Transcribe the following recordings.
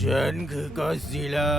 ฉันคือกอซิล่า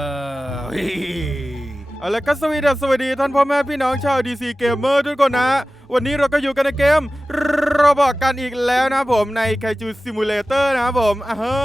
เอาละก็สวัสดีสวัสดีท่านพ่อแม่พี่น้องชาวดีซีเกมเมอร์ทุกคนนะ วันนี้เราก็อยู่กันในเกมโรบอกกันอีกแล้วนะผมในไคจูซิมูเลเตอร์นะครับผมอ่าฮะ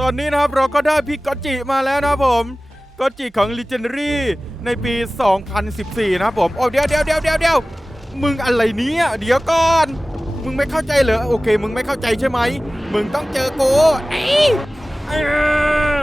ตอนนี้นะครับเราก็ได้พี่กอจิมาแล้วนะครับผมกอจิของ Legendary ในปี 2014 นะครับผม โอ้เดี๋ยวเดี๋ยวเดี๋ยวเดี๋ยวเดี๋ยวมึงอะไรเนี้ยเดี๋ยวก่อน มึงไม่เข้าใจเหรอ โอเค มึงไม่เข้าใจใช่ไหม มึงต้องเจอกูไอ้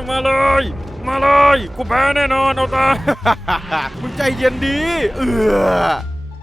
มาเลย มาเลย กูแพ้แน่นอนเอาตาย มึงใจเย็นดี เออ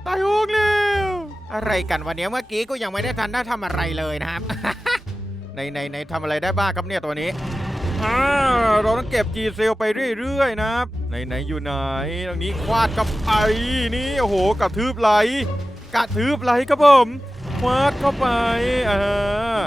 ตายโอกแล้วอะไรกันวันนี้เมื่อกี้กูยังไม่ได้ทันได้ทำอะไรเลยนะครับ ในในในทำอะไรได้บ้างครับเนี่ยตัวนี้อ่าเราต้องเก็บจีเซลไปเรื่อยๆนะครับไหนไหนอยู่ไหนตรงนี้ควาดกับไปนี่โอ้โหกระทืบไหลกระทืบไหลครับผมควาดเข้าไปอ่า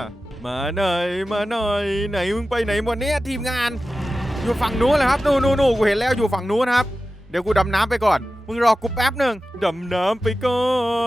มาหน่อยมาหน่อยไหนมึงไปไหนหมดเนี่ยทีมงาน อยู่ฝั่งนู้นเลยครับนู่นนู่นนู่นกูเห็นแล้วอยู่ฝั่งนู้นครับ เดี๋ยวกูดำน้ำไปก่อน มึงรอกูแป๊บหนึ่งดำน้ำไปก่อ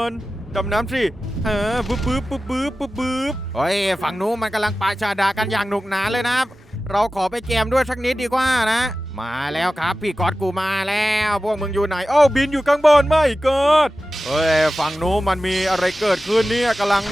นดำน้ำสิอ่าปึ๊บปึ๊บปึ๊บปึ๊บปึ๊บปึ๊บโอ้ยฝั่งนู้นมันกำลังปาชาดากันอย่างหนุกหนานเลยนะครับ เราขอไปแจมด้วยสักนิดดีกว่านะ มาแล้วครับพี่กอดกูมาแล้ว พวกมึงอยู่ไหนโอ้บินอยู่ข้างบนไม่เกิดเฮ้ยฝั่งนู้นมันมีอะไรเกิดขึ้นเนี่ยกำลัง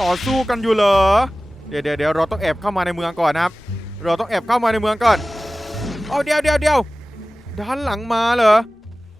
ต่อสู้กันอยู่เหรอ เดี๋ยวเดี๋ยวเดี๋ยวเราต้องแอบเข้ามาในเมืองก่อนนะครับ เราต้องแอบเข้ามาในเมืองก่อนเอาเดี๋ยวเดี๋ยวเดี๋ยวด้านหลังมาเหรอ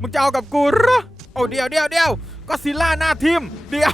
มึงจะเอากับกูหรอเอาเดี๋ยวเดี๋ยวเดี๋ยวก็ซิล่าหน้าทิมเดี๋ยว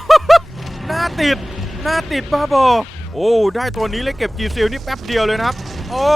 หน้าติดหน้าติดบ้าบอ โอ้ได้ตัวนี้เลยเก็บจีซิลนี่แป๊บเดียวเลยนะครับ โอ้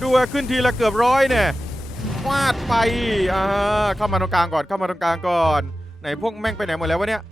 ดูอะขึ้นทีละเกือบร้อยเนี่ยฟาดไปอ่าเข้ามาตรงกลางก่อนเข้ามาตรงกลางก่อน ไหนพวกแม่งไปไหนหมดแล้ววะเนี่ย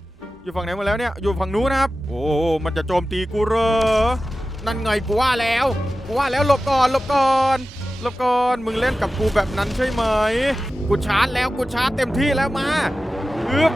อยู่ฝั่งไหนหมดแล้วเนี่ย อยู่ฝั่งนู้นนะครับ โอ้ มันจะโจมตีกูเหรอ นั่นไงกูว่าแล้ว กูว่าแล้วหลบก่อนหลบก่อนหลบก่อน มึงเล่นกับกูแบบนั้นใช่ไหม กูชาร์จแล้วกูชาร์จเต็มที่แล้วมาอึ๊บ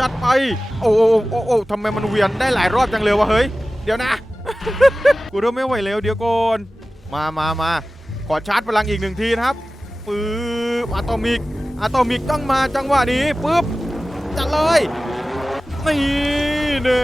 จัดไป โอ้โอ้โอ้โอ้ทำไมมันเวียนได้หลายรอบจังเลยวะเฮ้ย เดี๋ยวนะ กูเริ่มไม่ไหวแล้วเดี๋ยวก่อน มามามาขอชาร์จพลังอีกหนึ่งทีนะครับปึ๊บอะตอมิก อะตอมิกต้องมาจังหวะนี้ปึ๊บจัดเลยนี่เน่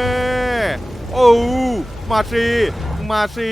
โอ้มาสิมาสิ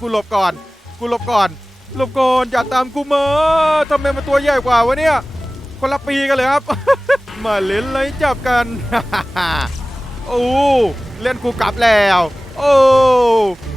กูหลบก่อนกูหลบก่อนหลบก่อนอย่าตามกูมาทำไมมันตัวใหญ่กว่าวะเนี่ยคนละปีกันเลยครับ มาเล่นไล่จับกันโอ้เล่นกูกลับแล้ว โอ้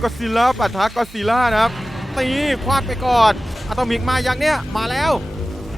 ก็ซิล่าปะทะก็ซิล่านะครับตีควาดไปก่อนอะตอมิกมาอย่างเนี้ยมาแล้ว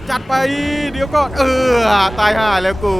จัดไปเดี๋ยวก่อนเออตายห่าแล้วกู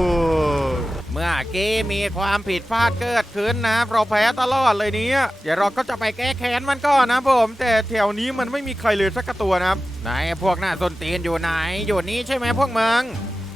เมื่อกี้มีความผิดพลาดเกิดขึ้นนะเราแพ้ตลอดเลยเนี้ยเดี๋ยวเราก็จะไปแก้แค้นมันก่อนนะผม แต่แถวนี้มันไม่มีใครเลยสักตัวนะครับไหนพวกหน้าสนตีนอยู่ไหน อยู่นี่ใช่ไหมพวกมึง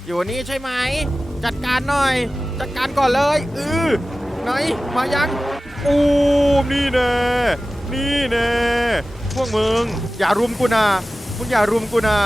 อยู่นี่ใช่ไหมจัดการหน่อย จัดการก่อนเลยเออไหนมายังอูมนี่แน่นี่แน่พวกมึงอย่ารุมกูนะมึงอย่ารุมกูนะ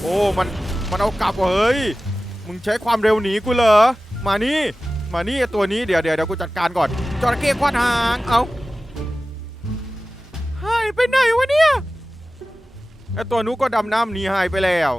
โอ้มัน มันเอากลับว่ะเฮ้ย มึงใช้ความเร็วหนีกูเหรอ มานี่ มานี่ไอ้ตัวนี้เดี๋ยวเดี๋ยวเดี๋ยวกูจัดการก่อน จระเข้ควาดหาง เอาหายไปไหนวะเนี่ย ไอ้ตัวนู้นก็ดำน้ำหนีหายไปแล้ว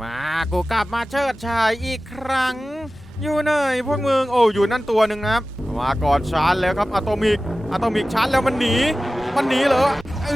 มากูกลับมาเชิดชายอีกครั้ง อยู่ไหนพวกมึง โอ้อยู่นั่นตัวหนึ่งครับ มาก่อนชาร์จแล้วครับอะโตมิกอะโตมิกชาร์จแล้วมันหนี มันหนีเหรอเอ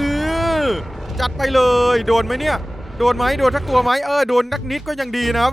อจัดไปเลย โดนไหมเนี่ย โดนไหมโดนทักตัวไหมเออโดนนักนิดก็ยังดีนะครับ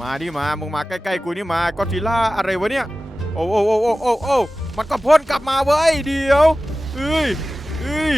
มาดิมามึงมาใกล้ๆกูนี่มากอจิล่าอะไรวะเนี่ยโอ้โอ้โอ้โอ้โอ้โอ้มันก็พ่นกลับมาเว้ยเดี๋ยวเอ้ยเอ้ย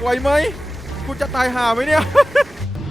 ไหวไหมกูจะตายห่าไหมเนี่ย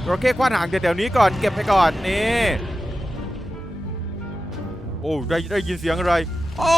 โอเคคว้านหางเดี๋ยวนี้ก่อนเก็บไปก่อนนี่โอ้ได้ได้ยินเสียงอะไร โอ้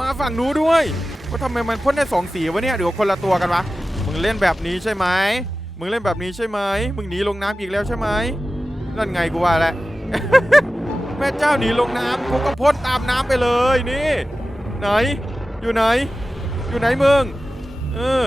มาฝั่งนู้นด้วยว่าทำไมมันพ่นได้สองสีวะเนี่ยเดี๋ยวคนละตัวกันวะมึงเล่นแบบนี้ใช่ไหม มึงเล่นแบบนี้ใช่ไหมมึงหนีลงน้ำอีกแล้วใช่ไหมนั่นไงกูว่าแหละแม่เจ้าหนีลงน้ำกูก็พ่นตามน้ำไปเลยนี่ ไหน อยู่ไหน อยู่ไหนมึงเออ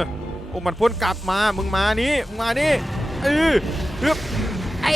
โอ้มันพ่นกลับมามึงมานี่มึงมานี่เออฮึบไอ้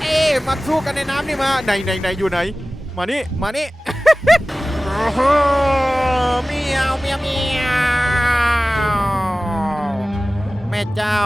เอ้มาสู้กันในน้ำนี่มาไหนไหนไหนอยู่ไหน มานี่มานี่โอ้โหเมียวเมียวเมียว ม่เจ้า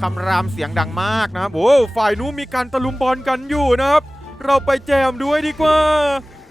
คำรามเสียงดังมากนะครับโอ้ฝ่ายนู้นมีการตะลุมบอลกันอยู่นะครับ เราไปแจมด้วยดีกว่า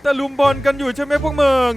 ตะลุมบอลกันอยู่ใช่ไหมพวกเมึง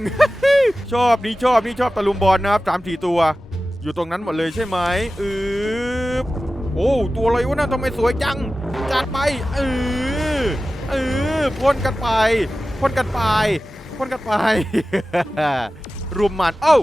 ชอบนี่ชอบนี่ชอบตะลุมบอลนะครับสามสี่ตัว อยู่ตรงนั้นหมดเลยใช่ไหมอืบโอ้ตัวอะไรวะน่ะทำไมสวยจังจัดไปเออเออพ่นกันไปพ่นกันไปพ่นกันไปรุมมันเอ้า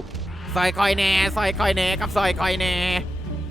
ซอยคอยแน่ซอยคอยแน่กับซอยคอยแน่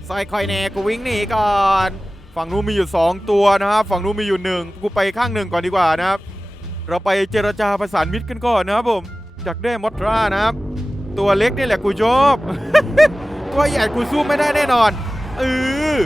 ซอยคอยแน่กูวิ่งหนีก่อน ฝั่งนู้นมีอยู่ 2 ตัวนะครับ ฝั่งนู้นมีอยู่หนึ่งกูไปข้างหนึ่งก่อนดีกว่านะครับ เราไปเจรจาประสานมิตรกันก่อนนะครับผมอยากได้มอตรานะครับ ตัวเล็กนี่แหละกูชอบตัวใหญ่กูสู้ไม่ได้แน่นอนเออ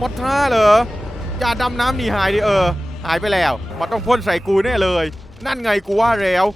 มอตราเหรออย่าดำน้ำหนีหายดิเออ หายไปแล้ว มันต้องพ่นใส่กูแน่เลย นั่นไงกูว่าแล้ว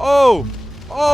โอ้โอ้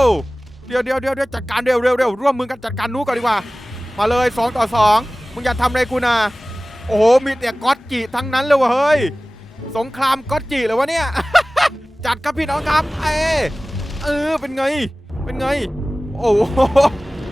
เดี๋ยวเดี๋ยวเดี๋ยวเรียวจัดการเร็วเร็วเร็วร่วมมือกันจัดการนู้ก่อนดีกว่า มาเลย 2 ต่อ 2 มึงอย่าทำอะไรกูนะโอ้โหมีแต่ก๊อตจิทั้งนั้นเลยวะเฮ้ย สงครามก๊อตจิเลยวะเนี่ย จัดครับพี่น้องครับเอเออเป็นไง เป็นไง โอ้โห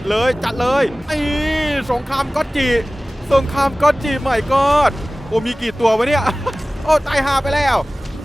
เลยจัดเลยไอ้สงครามก๊อตจิสงครามก๊อตจิใหม่ก๊อดโอ้มีกี่ตัววะเนี่ย โอ้ตายหาไปแล้ว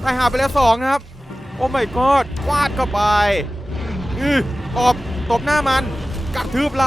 ตายหาไปแล้วสองครับ โอ้ไม่ก๊อดวาดเข้าไปอือตบตบหน้ามันกัดทืบไหล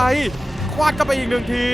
ควาดเข้าไปอีกหนึ่งที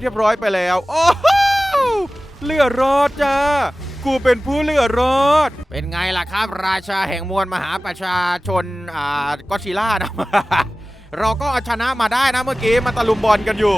เรียบร้อยไปแล้ว โอ้โหเลือดรอดจ้า กูเป็นผู้เลือดรอด เป็นไงล่ะครับราชาแห่งมวลมหาประชาชนอ่ากอชิล่านะ เราก็เอาชนะมาได้นะเมื่อกี้มาตะลุมบอลกันอยู่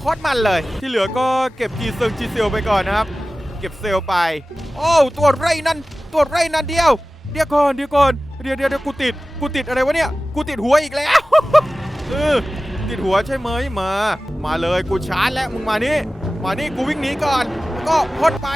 โคตรมันเลย ที่เหลือก็เก็บจีเซิงจีเซลไปก่อนนะครับ เก็บเซลไป โอ้ตัวไรนั่นตัวไรนั่นเดียว เดี๋ยวก่อนเดี๋ยวก่อนเดียวเดี๋ยวเดี๋ยวกูติด กูติดอะไรวะเนี่ย กูติดหัวอีกแล้ว เออ ติดหัวใช่ไหมมา มาเลยกูชาร์จแล้วมึงมานี่มานี่กูวิ่งหนีก่อน แล้วก็พ่นไป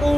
ปู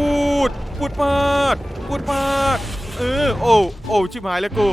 ดปูดปาดปูดปาดเออโอ้โอ้ชิบหายแล้วกู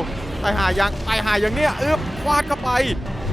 ตายหายังตายหาอย่างเนี้ยเออควาดเข้าไป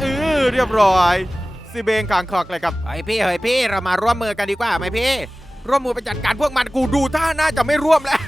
เออเรียบร้อยซีเบงกางคอกเลยครับเฮ้ยพี่เฮ้ยพี่เรามาร่วมมือกันดีกว่าไหมพี่ ร่วมมือไปจัดการพวกมันกูดูท่าน่าจะไม่ร่วมแล้ว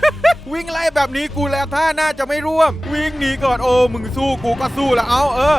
วิ่งไล่แบบนี้กูแล้วท่าน่าจะไม่ร่วม วิ่งหนีก่อนโอ้มึงสู้กูก็สู้แล้วเอาเออ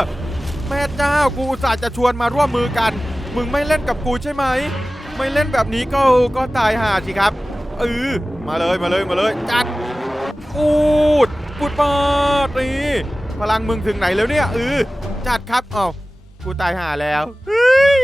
แม่เจ้ากูอุตส่าห์จะชวนมาร่วมมือกัน มึงไม่เล่นกับกูใช่ไหม ไม่เล่นแบบนี้ก็ก็ตายห่าสิครับเออมาเลยมาเลยมาเลยจัดปูดปูดปาดนี่พลังมึงถึงไหนแล้วเนี่ยเออจัดครับเอ้ากูตายห่าแล้วเฮ้ย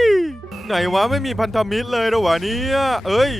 ไหนวะไม่มีพันธมิตรเลยเหวะเนี่ยเอ้ย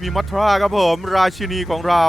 มีมัทราครับผมราชินีของเรา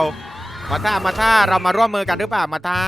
มาท่ามาท่าเรามาร่วมมือกันหรือเปล่ามาท่า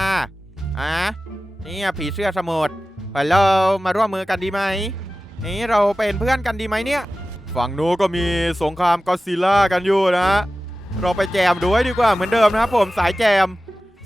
อะเนี่ยผีเสื้อสมุทร เฮ้ยเรามาร่วมมือกันดีไหมนี่เราเป็นเพื่อนกันดีไหมเนี่ยฝั่งนู้นก็มีสงครามกอซิล่ากันอยู่นะ เราไปแจมดูให้ดีกว่าเหมือนเดิมนะครับผมสายแจม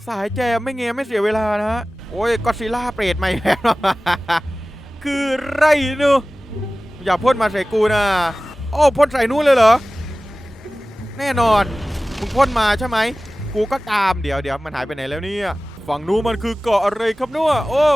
สายแจมไม่เงี้ยไม่เสียเวลานะฮะโอ้ยกอซิล่าเปรตใหม่แล้วคือไรนูอย่าพ่นมาใส่กูนะโอ้พ่นใส่นู้นเลยเหรอ แน่นอนมึงพ่นมาใช่ไหมกูก็ตามเดี๋ยวเดี๋ยวมันหายไปไหนแล้วเนี่ยฝั่งนู้นมันคือเกาะอะไรครับนี่ยโอ้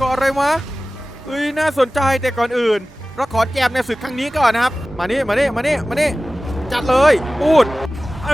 กาะอะไรวะเอ้ยน่าสนใจแต่ก่อนอื่นเราขอแจมในศึกครั้งนี้ก่อนนะครับ มานี่มานี่มานี่มานี่จัดเลยพูดเอ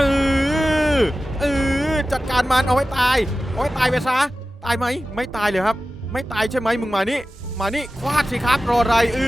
อเออจัดการมันเอาให้ตายเอาให้ตายไปซะตายไหมไม่ตายเลยครับ ไม่ตายใช่ไหมมึงมานี่มานี่ควาดสิครับรออะไรเอ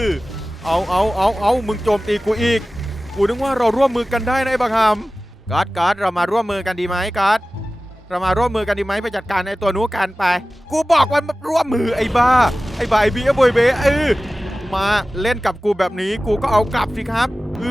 อเอาเอาเอาเอามึงโจมตีกูอีก กูนึกว่าเราร่วมมือกันได้นะไอ้บังฮัมก๊อตก๊อตเรามาร่วมมือกันดีไหมก๊อต เรามาร่วมมือกันดีไหมไปจัดการไอ้ตัวนู้นกันไป กูบอกว่าร่วมมือไอ้บ้า ไอ้บ้าไอ้บีไอ้บอยเบเออมาเล่นกับกูแบบนี้กูก็เอากลับสิครับเอ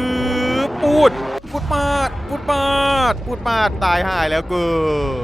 อปูดปูดปาดปูดปาดปูดปาดตายหายแล้วกู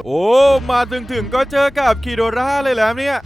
โอ้มาถึงถึงก็เจอกับคีโดราเลยเหรอครับเนี่ย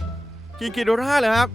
กินคีโดราเหรอครับ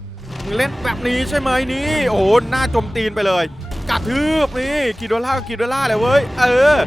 มึงเล่นแบบนี้ใช่ไหมนี่ โอ้หน้าจมตีนไปเลยกระทืบนี่คีโดราคีโดราเลยเว้ยเออ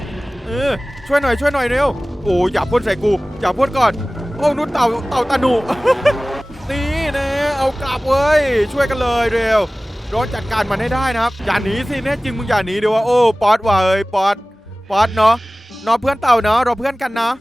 เออช่วยหน่อยช่วยหน่อยเร็ว โอ้อย่าพ่นใส่กูอย่าพ่นก่อนโอ้นุชเต่าเต่าตาหนูนี่นะเอากลับเว้ยช่วยกันเลยเร็วร้อนจัดการมันให้ได้นะครับ อย่าหนีสิแน่จริงมึงอย่าหนีเดี๋ยวว่าโอ้ป๊อดว่ะเอ้ยป๊อดป๊อดเนาะนาะเพื่อนเต่าเนาะเราเพื่อนกันเนาะ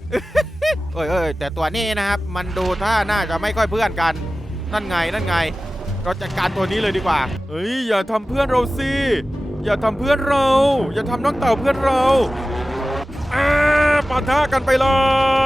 เอ้ยเอ้ยแต่ตัวนี้นะครับ มันดูท่าน่าจะไม่ค่อยเพื่อนกัน นั่นไงนั่นไง เราจัดการตัวนี้เลยดีกว่าเฮ้ยอย่าทำเพื่อนเราสิอย่าทำเพื่อนเรา อย่าทำน้องเต่าเพื่อนเรา ปะทะกันไปเล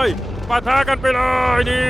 ยปะทะกันไปเลยนี่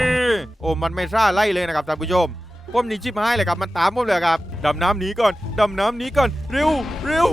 โอ้มันไม่ซ่าไล่เลยนะครับท่านผู้ชมผมนีชิบหายเลยครับมันตามผมเลยครับดำน้ำหนีก่อนดำน้ำหนีก่อนเร็วเร็ว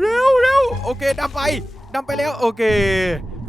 เร็วเร็วโอเคดำไปดำไปแล้วโอเค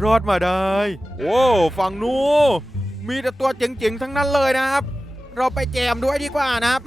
รอดมาได้โอ้ฝั่งนู้นมีแต่ตัวเจ๋งๆทั้งนั้นเลยนะครับ เราไปแจมด้วยดีกว่านะครับ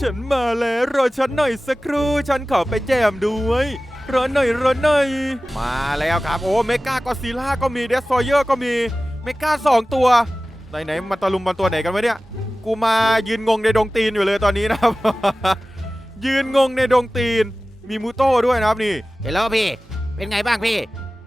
ฉันมาแล้วรอฉันหน่อยสักครู่ ฉันขอไปแจมด้วย รอหน่อยรอหน่อย มาแล้วครับโอ้เมกากอซิล่าก็มีเดสโซเยอร์ก็มีเมกาสองตัวไหนๆมาตะลุมมันตัวไหนกันวะเนี่ยกูมายืนงงในดงตีนอยู่เลยตอนนี้นะครับ ยืนงงในดงตีนมีมูโต้ด้วยนะครับนี่เห็นแล้วพี่ เป็นไงบ้างพี่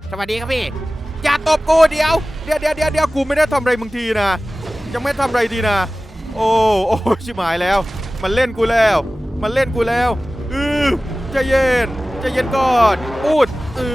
สวัสดีครับพี่ อย่าตบกูเดี๋ยว เดี๋ยวเดี๋ยวเดี๋ยวเดี๋ยวกูไม่ได้ทำอะไรมึงทีนะ ยังไม่ทำอะไรทีนะ โอ้โอ้ชิบหายแล้ว มันเล่นกูแล้ว มันเล่นกูแล้ว อือใจเย็น ใจเย็นก่อนพูดอื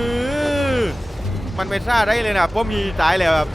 อมันไม่ซ่าได้เลยนะเพราะมีตายแล้วครับ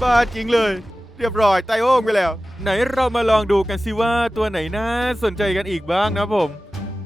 บ้าจริงเลย เรียบร้อยไตโอ้งไปแล้ว ไหนเรามาลองดูกันสิว่าตัวไหนน่าสนใจกันอีกบ้างนะผม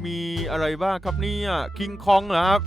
มีอะไรบ้างครับเนี่ยคิงคองเหรอครับ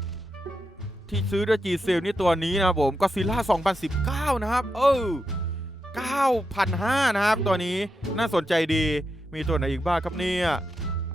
ที่ซื้อด้วยจีเซลนี่ตัวนี้นะผมก็ซิล่า2019 นะครับ เออ9,500นะครับ ตัวนี้น่าสนใจดีมีตัวไหนอีกบ้างครับเนี่ย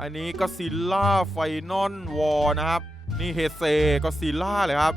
อันนี้ก็ซิล่าไฟนอลวอลนะครับ นี่เฮเซก็ซิล่าเลยครับ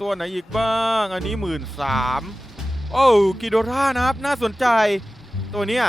ตัวไหนอีกบ้าง อันนี้หมื่นสามโอ้กิโดรานะครับ น่าสนใจ ตัวเนี้ย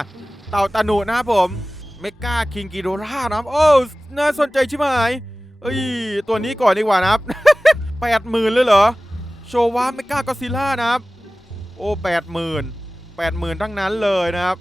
เต่าตาหนุนะครับผม เมกาคิงกิโดรานะครับ โอ้ น่าสนใจใช่ไหมเอ้ย ตัวนี้ก่อนดีกว่านะครับแปดหมื่นเลยเหรอ โชวาเมกากอซิล่านะครับ โอ้แปดหมื่นแปดหมื่นทั้งนั้นเลยนะครับ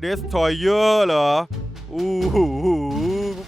เดสทอยเยอร์เหรอ อู้หู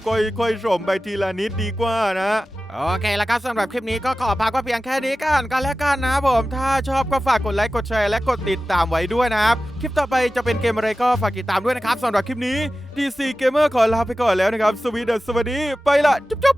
ค่อยค่อยๆชมไปทีละนิดดีกว่านะ โอเคแล้วครับสำหรับคลิปนี้ก็ขอพักว่าเพียงแค่นี้กันกันแล้วกันนะครับผม ถ้าชอบก็ฝากกดไลค์กดแชร์และกดติดตามไว้ด้วยนะครับ คลิปต่อไปจะเป็นเกมอะไรก็ฝากติดตามด้วยนะครับสำหรับคลิปนี้ DC Gamer ขอลาไปก่อนแล้วนะครับ สวีดัสสวัสดีไปละจุ๊บจุ๊บ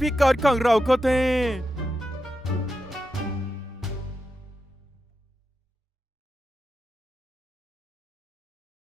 พี่กอดของเราโคเท